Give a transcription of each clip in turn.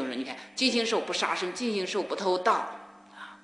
就是你看，尽形寿不杀生，尽形寿不偷盗啊。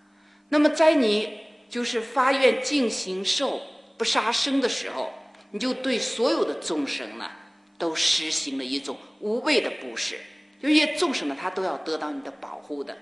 那么在你就是发愿尽形寿不杀生的时候，你就对所有的众生呢，都实行了一种无畏的布施。就一些众生呢，他都要得到你的保护的。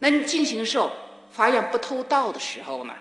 那你尽形寿发愿不偷盗的时候呢，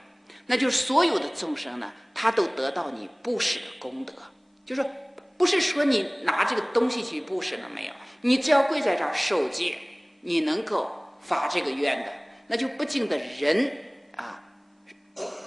那就是所有的众生呢，他都得到你布施的功德。就是不是说你拿这个东西去布施了没有？你只要跪在这儿受戒，你能够发这个愿的，那就不仅的人啊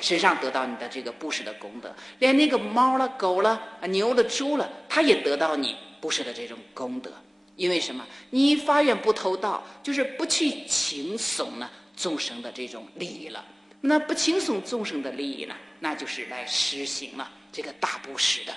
身上得到你的这个布施的功德，连那个猫了、狗了、牛了、猪了，它也得到你布施的这种功德。因为什么？你发愿不偷盗，就是不去轻松呢众生的这种利益了。那不轻松众生的利益呢，那就是来实行了这个大布施的。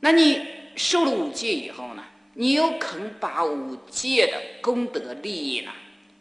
那你受了五戒以后呢，你又肯把五戒的功德利益呢，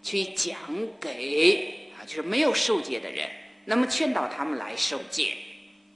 去讲给啊，就是没有受戒的人，那么劝导他们来受戒，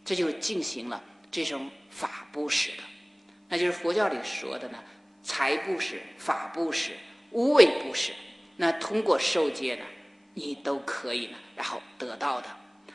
这就进行了这种法布施的。那就是佛教里说的呢。财布施、法布施、无为布施，那通过受戒呢，你都可以呢，然后得到的。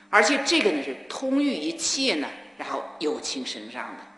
而且这个呢是通于一切呢，然后有情身上的。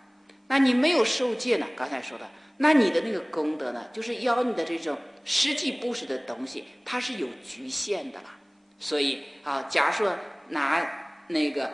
那你没有受戒呢？刚才说的，那你的那个功德呢，就是要你的这种实际布施的东西，它是有局限的了。所以啊，假如说拿那个，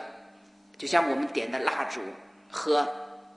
就像我们点的蜡烛和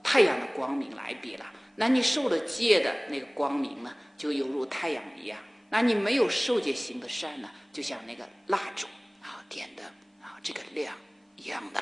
太阳的光明来比了。那你受了戒的那个光明呢，就犹如太阳一样；那你没有受戒行的善呢，就像那个蜡烛啊点的啊这个亮一样的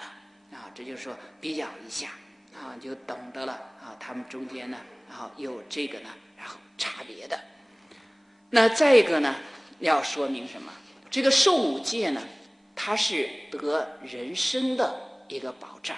啊。这就是说比较一下啊，就懂得了啊，他们中间呢，然后有这个呢，然后差别的。那再一个呢，要说明什么？这个受五戒呢，它是得人生的一个保障，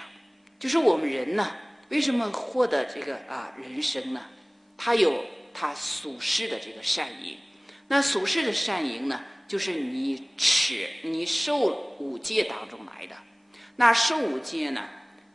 就是我们人呢。为什么获得这个啊人生呢？它有它俗世的这个善因。那俗世的善因呢，就是你持你受五戒当中来的。那受五戒呢，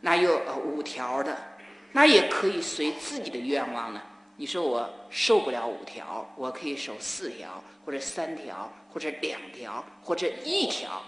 那有呃五条的，那也可以随自己的愿望呢。你说我受不了五条，我可以守四条，或者三条，或者两条，或者一条。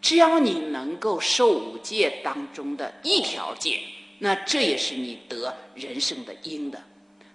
只要你能够受五戒当中的一条戒。那这也是你得人生的因的。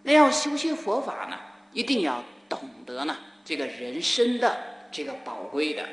那要修学佛法呢，一定要懂得呢这个人生的这个宝贵的。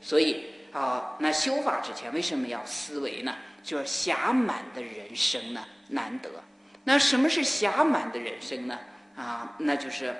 所以啊，那修法之前为什么要思维呢？就是暇满的人生呢难得。那什么是暇满的人生呢？啊，那就是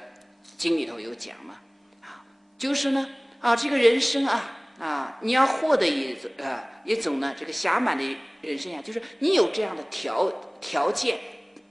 经里头有讲嘛，啊，就是呢啊这个人生啊啊你要获得一种呃一种呢这个暇满的。人生呀，就是你有这样的条条件，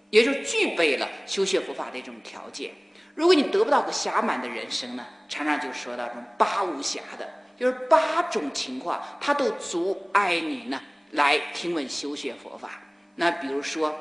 也就具备了修学佛法的一种条件。如果你得不到个暇满的人生呢，常常就说到这种八无暇的，就是八种情况，它都阻碍你呢来听闻修学佛法。那比如说，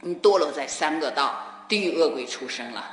你堕落在三个道，地狱恶鬼出生了，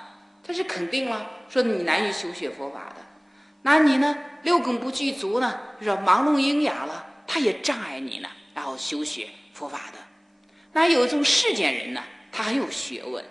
这是肯定了，说你难于修学佛法的。那你呢，六根不具足呢，就说盲聋喑哑了，他也障碍你呢。然后修学佛法的，那有一种世间人呢，他很有学问，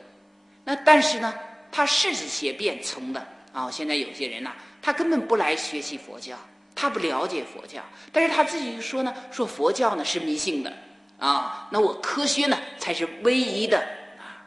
那但是呢，他世子邪变从的啊。现在有些人呢，他根本不来学习佛教，他不了解佛教，但是他自己说呢，说佛教呢是迷信的啊，那我科学呢才是唯一的啊，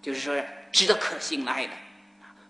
就是说值得可信赖的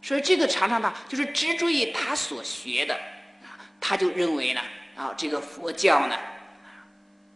所以这个常常呢，就是执着于他所学的啊，他就认为呢啊，这个佛教呢。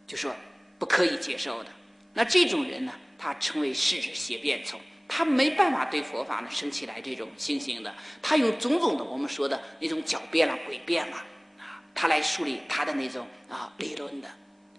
就说不可以接受的，那这种人呢，他称为世之邪变从，他没办法对佛法呢生起来这种信心的，他用种种的我们说的那种狡辩了、诡辩了啊，他来树立他的那种啊理论的，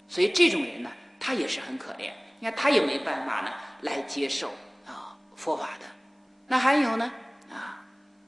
所以这种人呢，他也是很可怜，你看他也没办法呢来接受啊佛法的，那还有呢？啊，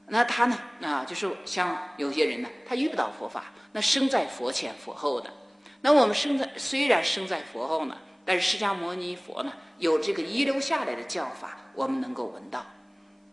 那他呢？啊，就是像有些人呢，他遇不到佛法，那生在佛前佛后的。那我们生在虽然生在佛后呢，但是释迦牟尼佛呢有这个遗留下来的教法，我们能够闻到。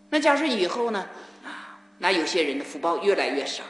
那假如说以后呢，啊，那有些人的福报越来越少，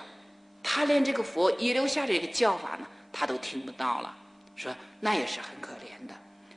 他连这个佛遗留下这个教法呢，他都听不到了，说那也是很可怜的。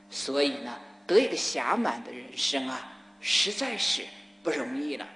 所以呢，得一个暇满的人生啊，实在是不容易了。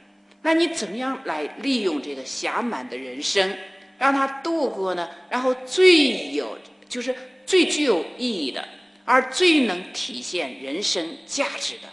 那你怎么样来利用这个暇满的人生，让他度过呢？然后最有就是最具有意义的，而最能体现人生价值的，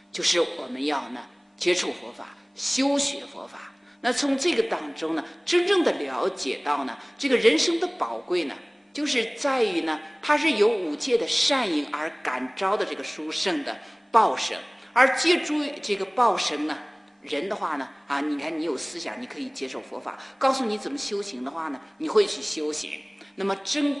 就是我们要呢接触佛法、修学佛法。那从这个当中呢，真正的了解到呢，这个人生的宝贵呢，就是在于呢，它是由五界的善因而感召的这个殊胜的报生，而借助这个报生呢。人的话呢，啊，你看你有思想，你可以接受佛法，告诉你怎么修行的话呢，你会去修行。那么真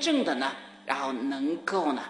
正的呢，然后能够呢，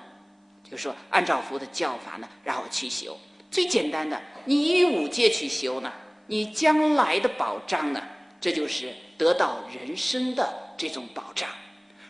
就是说按照佛的教法呢，然后去修。最简单的，你以五戒去修呢，你将来的保障呢，这就是得到人生的这种保障。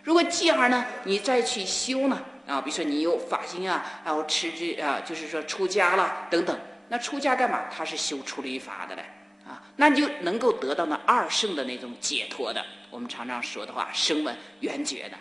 如果继而呢，你再去修呢，啊，比如说你有法心啊，然后持之啊，就是说出家了等等。那出家干嘛？他是修出离法的嘞，啊，那你就能够得到那二圣的那种解脱的。我们常常说的话，声闻缘觉的。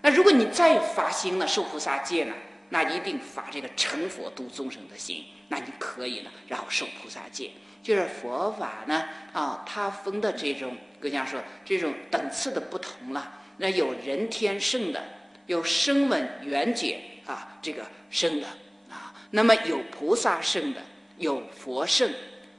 那如果你再发心呢，受菩萨戒呢，那一定发这个成佛度众生的心，那你可以呢，然后受菩萨戒。就是佛法呢，啊，它分的这种，跟家说这种等次的不同了。那有人天圣的，有声闻缘觉啊，这个圣的啊，那么有菩萨圣的。有佛圣，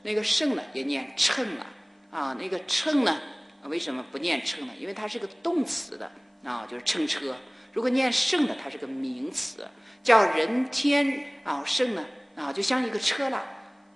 那个圣呢也念称啊，啊，那个称呢为什么不念称呢？因为它是个动词的啊，就是乘车。如果念圣的，它是个名词，叫人天啊圣呢啊，就像一个车了。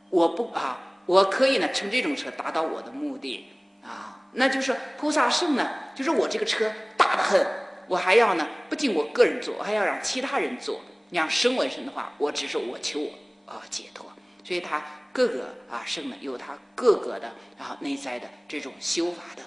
我不啊，我可以呢乘这种车达到我的目的啊。那就是菩萨圣呢，就是我这个车大得很，我还要呢不仅我个人坐，我还要让其他人坐。你像声闻圣的话，我只是我求我啊解脱。所以他各个啊圣呢，有他各个的啊内在的这种修法的。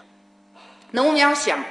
那我们要想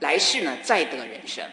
来世呢再得人生，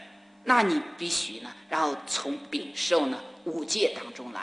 那你必须呢，然后从丙受呢五戒当中来，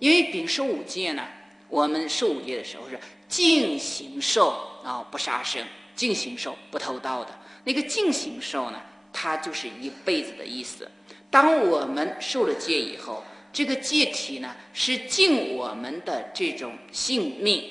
因为丙受五戒呢，我们受五戒的时候是净行受啊不杀生，净行受不偷盗的。那个净行受呢，它就是一辈子的意思。当我们受了戒以后。这个戒体呢，是尽我们的这种性命。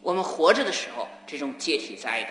我们活着的时候，这种戒体在的。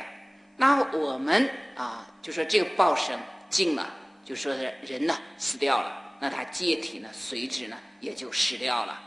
那我们啊，就说这个报生尽了，就说人呢死掉了，那他戒体呢随之呢也就失掉了。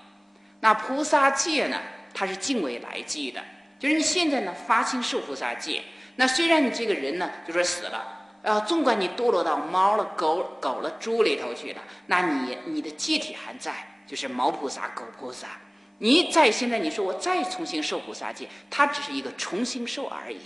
那菩萨戒呢，它是敬畏来记的，就是你现在呢发心受菩萨戒。那虽然你这个人呢，就说死了。呃，纵管你堕落到猫了、狗、狗了、猪里头去了，那你你的戒体还在，就是猫菩萨、狗菩萨。你在现在你说我再重新受菩萨戒，它只是一个重新受而已。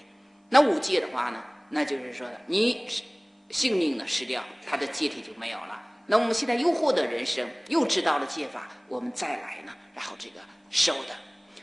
那五戒的话呢，那就是说的你性命呢失掉，他的戒体就没有了。那我们现在又获得人生，又知道了戒法，我们再来呢，然后这个受的。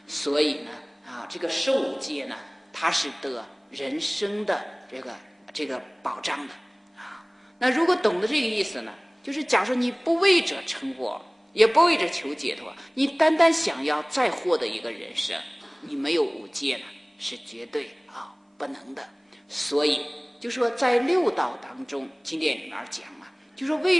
所以呢，啊，这个受戒呢，它是得人生的这个。这个保障的啊，那如果懂得这个意思呢，就是假如你不为着成佛，也不为着求解脱，你单单想要再获得一个人生，你没有五戒呢，是绝对啊不能的。所以就说在六道当中，经典里面讲嘛，就说为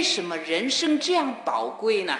什么人生这样宝贵呢？